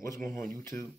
What's going on YouTube?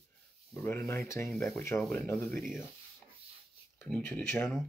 Beretta19 back with y'all with another video. If you're new to the channel,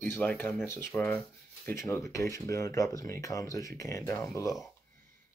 please like, comment, subscribe, hit your notification bell, drop as many comments as you can down below.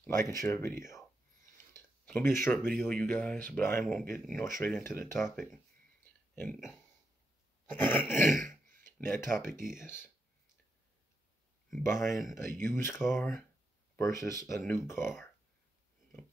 Like and share video. It's gonna be a short video, you guys, but I am gonna get you know straight into the topic. And that topic is buying a used car versus a new car.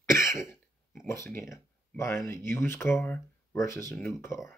Once again, buying a used car versus a new car.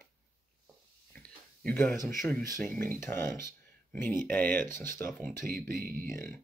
You guys, I'm sure you've seen many times many ads and stuff on TV and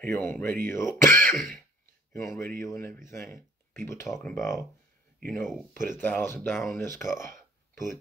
here on radio, here on radio and everything. People talking about, you know, put a thousand down on this car, put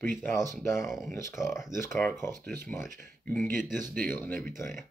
three thousand down on this car. This car costs this much. You can get this deal and everything.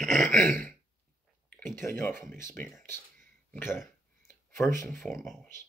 me tell y'all from experience. Okay. First and foremost,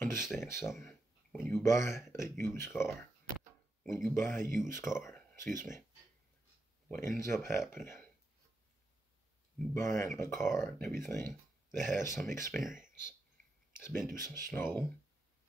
understand something. When you buy a used car, when you buy a used car, excuse me, what ends up happening, you buying a car and everything that has some experience. It's been through some snow,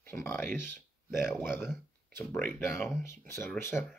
some ice, bad weather, some breakdowns, etc., etc.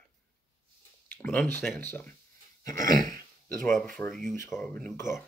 But understand something. this is why I prefer a used car over a new car.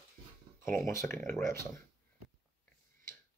Hold on one second, I gotta grab something.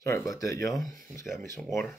Sorry about that, y'all. Just got me some water.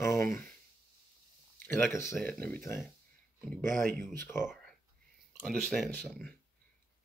Um, and like I said and everything, when you buy a used car, understand something.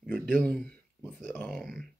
You're dealing with the um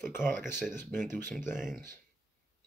with a car, like I said, it's been through some things.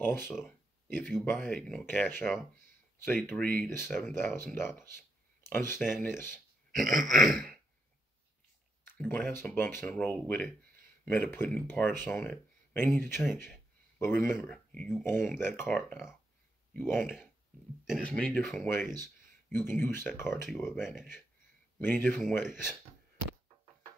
Also, if you buy it, you know, cash out, say three to seven thousand dollars. Understand this. You're gonna have some bumps in the road with it. You to put new parts on it. May need to change. But remember, you own that car now. You own it. And there's many different ways you can use that car to your advantage. Many different ways.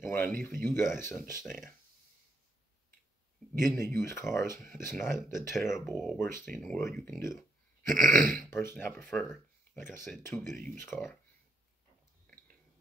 And what I need for you guys to understand, getting a used car is not the terrible or worst thing in the world you can do. Personally, I prefer, like I said, to get a used car.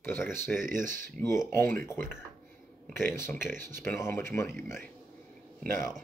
Because like I said, it's you will own it quicker. Okay, in some cases, depending on how much money you make. Now,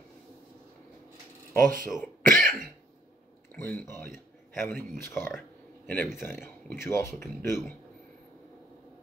also, when uh, having a used car and everything, which you also can do,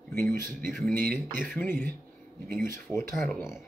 you can use it if you need it. If you need it, you can use it for a title loan.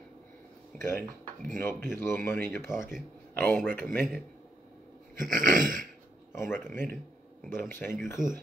Okay, you know, get a little money in your pocket. I don't recommend it. I don't recommend it, but I'm saying you could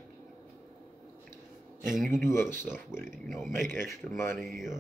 and you can do other stuff with it. You know, make extra money or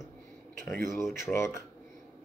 turn your little truck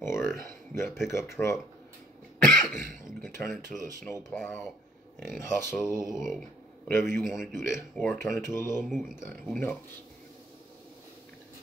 or a pickup truck. you can turn it to a snow plow and hustle or whatever you want to do there. Or turn it to a little moving thing. Who knows?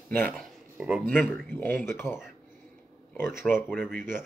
Now, remember, you own the car or truck, whatever you got.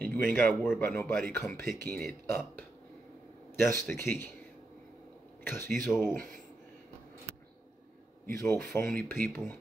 And you ain't got to worry about nobody come picking it up. That's the key. Because these old these old phony people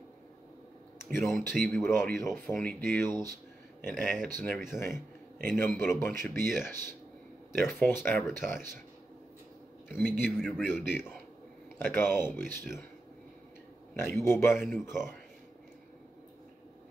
get on TV with all these old phony deals and ads and everything. Ain't nothing but a bunch of BS. They're false advertising. Let me give you the real deal, like I always do. Now you go buy a new car.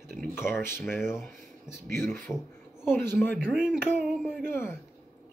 The new car smell. It's beautiful. Oh, this is my dream car. Oh my God.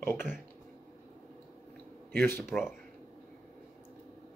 Okay. Here's the problem.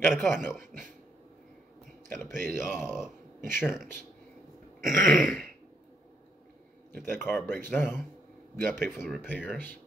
Got a car? note. Gotta pay uh, insurance. if that car breaks down, you gotta pay for the repairs,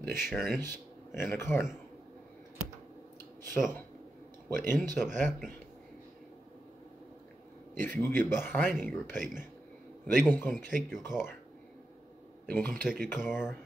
the insurance, and the car note. So, what ends up happening, if you get behind in your payment, they gonna come take your car. They gonna come take your car,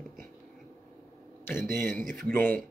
and then if you don't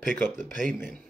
pick up the payment,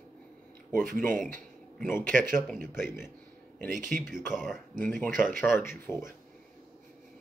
or if you don't, you know, catch up on your payment, and they keep your car, then they're gonna try to charge you for it.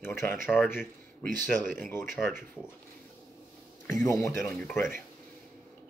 They're gonna try and charge it, resell it, and go charge you for it. You don't want that on your credit.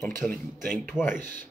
So I'm telling you, think twice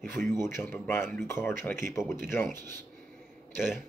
before you go jump and buy a new car trying to keep up with the Joneses. Okay?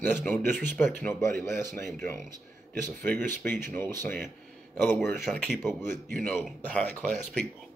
That's no disrespect to nobody last name Jones. Just a figure of speech, you know what I'm saying? In other words, trying to keep up with, you know, the high class people.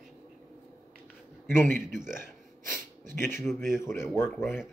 You don't need to do that. Let's get you a vehicle that work right,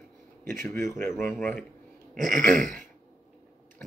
get your vehicle that run right,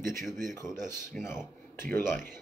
get you a vehicle that's, you know, to your liking.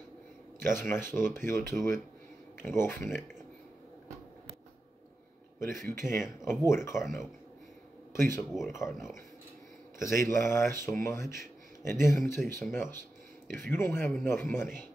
Got some nice little appeal to it, and go from there. But if you can, avoid a car note. Please avoid a car note. Because they lie so much. And then let me tell you something else. If you don't have enough money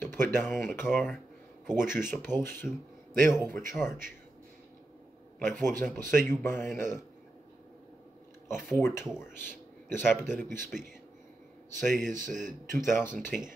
to put down on the car for what you're supposed to, they'll overcharge you. Like for example, say you're buying a a Ford Taurus, just hypothetically speaking. Say it's uh, a 2010.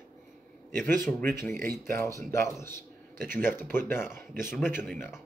If it's originally eight thousand dollars that you have to put down, just originally now,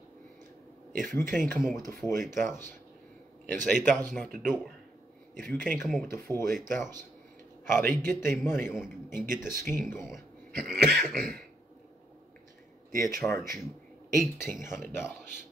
if you can't come up with the full 8,000, and it's 8,000 out the door, if you can't come up with the full 8,000, how they get their money on you and get the scheme going, they'll charge you $1,800.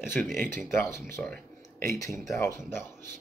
Excuse me, 18000 sorry. $18,000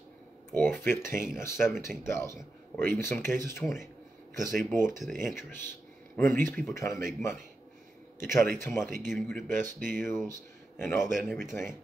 or 15 or 17,000 or even some cases 20 because they blow up to the interest. Remember, these people are trying to make money. They try to tell about they giving you the best deals and all that and everything.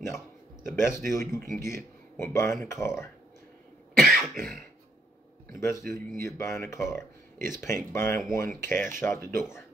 No. The best deal you can get when buying a car, the best deal you can get buying a car is paying buying one cash out the door.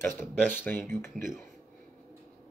That's the best thing you can do.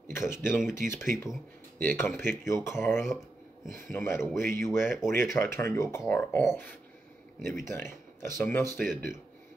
Because dealing with these people, they come pick your car up, no matter where you at, or they'll try to turn your car off and everything. That's something else they'll do.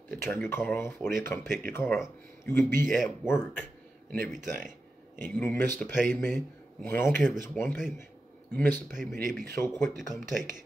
They turn your car off, or they'll come pick your car up. You can be at work and everything. And you don't miss the payment. Well, I don't care if it's one payment. You miss the payment, they be so quick to come take it.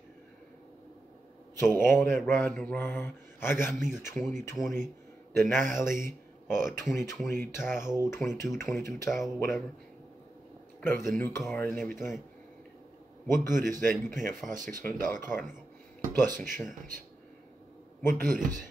So all that riding around, I got me a 2020 Denali or a 2020 Tahoe, 22, 22 Tahoe, whatever. Whatever the new car and everything. What good is that you paying five, six hundred dollar car note plus insurance? What good is it?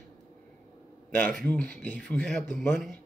Now if you if you have the money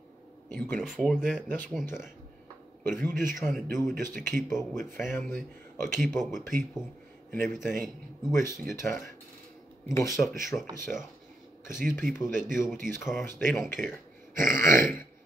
you can afford that, that's one thing. But if you're just trying to do it just to keep up with family or keep up with people and everything, you're wasting your time. You're to self-destruct yourself. Because these people that deal with these cars, they don't care.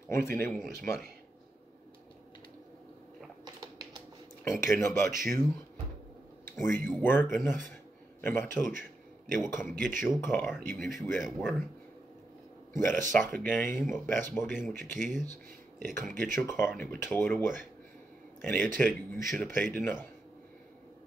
Only thing they want is money. Don't care nothing about you, where you work, or nothing. Remember I told you, they will come get your car, even if you at work. You had a soccer game or basketball game with your kids, they come get your car and they would tow it away. And they'll tell you you should have paid to know.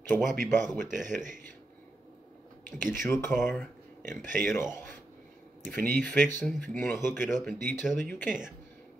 So why be bothered with that headache? Get you a car and pay it off. If you need fixing, if you want to hook it up and detail it, you can.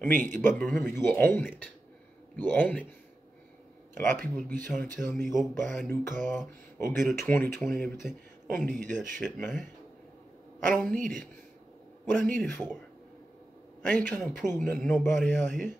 I mean, but remember, you will own it. You will own it. A lot of people be trying to tell me, go buy a new car or get a 2020 and everything. I don't need that shit, man. I don't need it. What I need it for? I ain't trying to prove nothing to nobody out here.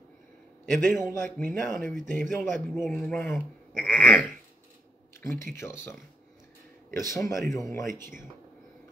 If they don't like me now and everything, if they don't like me rolling around, let me teach y'all something. If somebody don't like you,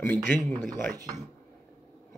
I mean genuinely like you,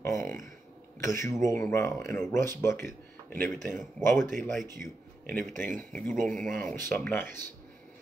um, because you rolling around in a rust bucket and everything, why would they like you and everything when you rolling around with something nice?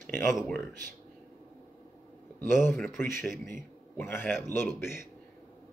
In other words, love and appreciate me when I have a little bit.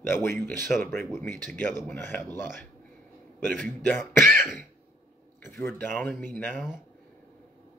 That way you can celebrate with me together when I have a lot. But if you down if you're downing me now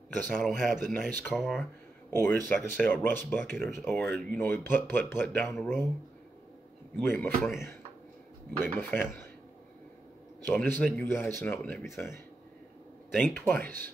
because I don't have the nice car or it's like I say a rust bucket or or you know put put put down the road, you ain't my friend. You ain't my family. So I'm just letting you guys know and everything. Think twice.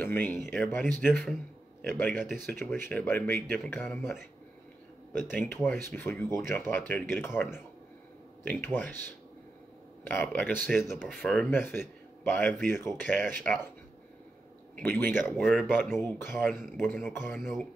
I mean, everybody's different. Everybody got their situation. Everybody make different kind of money. But think twice before you go jump out there to get a car note. Think twice. Like I said, the preferred method, buy a vehicle cash out. Where you ain't got to worry about no car, worry no car note,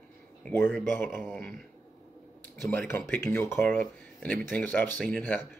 worry about um somebody come picking your car up and everything else. I've seen it happen.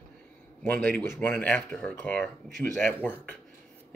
One lady was running after her car. She was at work.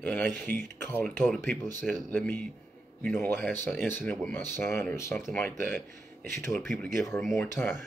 And I, he called and told the people, said, let me, you know, I had some incident with my son or something like that and she told the people to give her more time.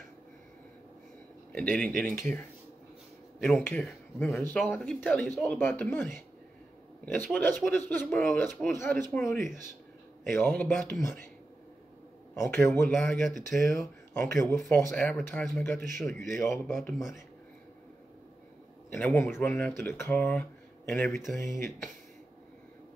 And they didn't they didn't care. They don't care. Remember, it's all I keep telling you, it's all about the money. That's what that's what this, this world that's what how this world is. They all about the money. I don't care what lie I got to tell. I don't care what false advertisement I got to show you. They all about the money. And that one was running after the car and everything.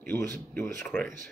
It, was it was crazy.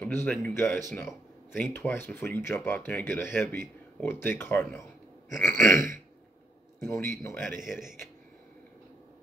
I'm just letting you guys know. Think twice before you jump out there and get a heavy or thick heart note. you don't need no added headache.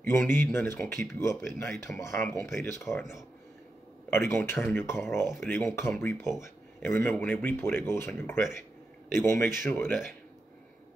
You don't need nothing that's gonna keep you up at night talking about how I'm gonna pay this car. No. Are they gonna turn your car off? Are they gonna come repo it? And remember, when they repo, it goes on your credit. They're gonna make sure that.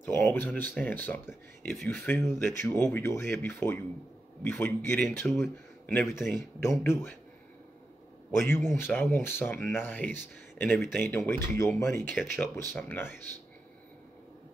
So always understand something. If you feel that you over your head before you before you get into it and everything, don't do it. Well, you want I want something nice and everything. Then wait till your money catch up with something nice.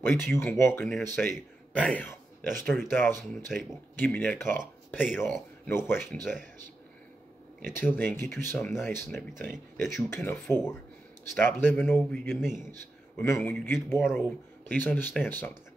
Wait till you can walk in there and say, "Bam, that's thirty thousand on the table. Give me that car, pay it off, no questions asked." Until then, get you something nice and everything that you can afford. Stop living over your means. Remember, when you get water over, please understand something.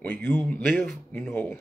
When you live, you know,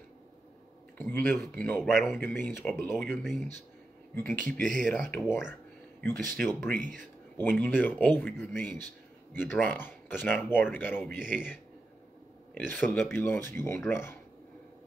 you live, you know, right on your means or below your means, you can keep your head out the water. You can still breathe. But when you live over your means, you drown. Because now the water that got over your head. And it's filling up your lungs and you're going to drown.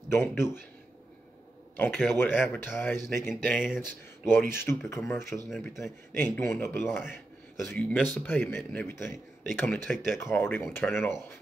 Don't do it. I don't care what advertising, they can dance, do all these stupid commercials and everything. They ain't doing nothing but lying. Because if you miss the payment and everything, they come to take that car, they're going to turn it off.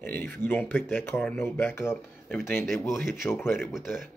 And if you don't pick that car note back up, everything, they will hit your credit with that.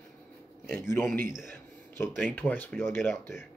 And you don't need that. So think twice before y'all get out there.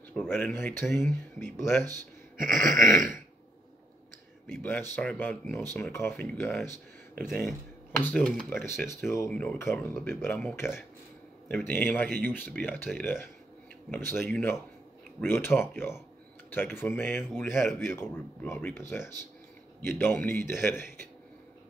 It's Beretta 19. Be blessed. Be blessed. Sorry about, you know, some of the coughing, you guys. Everything. I'm still, like I said, still, you know, recovering a little bit, but I'm okay. Everything ain't like it used to be, I tell you that. But I'm just letting you know. Real talk, y'all. Take it a man who had a vehicle re uh, repossessed. You don't need the headache.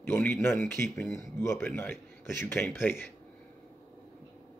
You don't need nothing keeping you up at night because you can't pay it.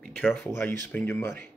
Be careful how you spend your money.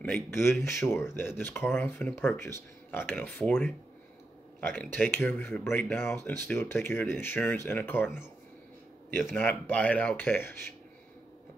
Make good and sure that this car I'm finna purchase, I can afford it. I can take care of it if it breaks down and still take care of the insurance and a car note. If not, buy it out cash.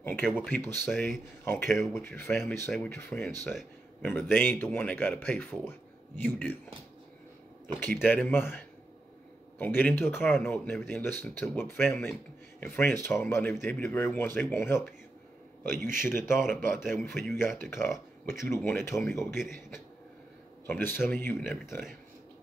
I don't care what people say. I don't care what your family say, what your friends say. Remember, they ain't the one that got to pay for it. You do. So keep that in mind. Don't get into a car note and everything. Listen to what family and friends talking about and everything. They be the very ones they won't help you. You should have thought about that before you got the car. But you the one that told me go get it. So I'm just telling you and everything.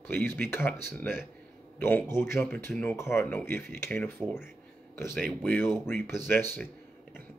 Please be cognizant of that. Don't go jump into no car note if you can't afford it. Because they will repossess it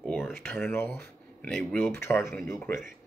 or turn it off. And they will charge it on your credit.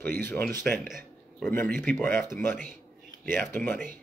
Please understand that. Remember, these people are after money. They're after money.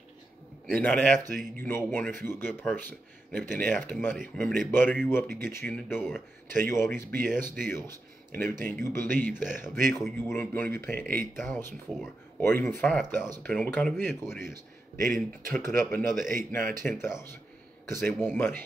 They're not after, you know, wondering if you're a good person and everything. They're after money. Remember, they butter you up to get you in the door, tell you all these BS deals and everything. You believe that a vehicle you would only be paying 8000 for or even 5000 depending on what kind of vehicle it is. They didn't took it up another 8, 9, 10,000 because they want money.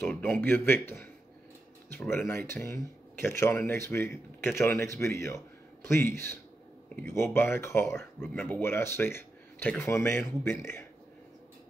So don't be a victim. It's Beretta 19. Catch y'all in the next video. Catch y'all in the next video. Please when you go buy a car, remember what I said. Take it from a man who's been there.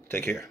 Take care.